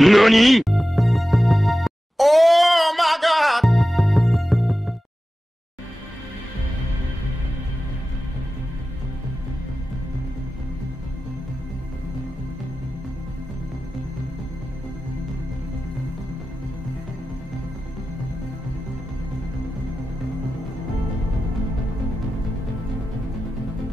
何？おーま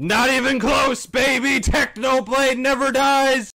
Not even close, baby! Technoblade never dies!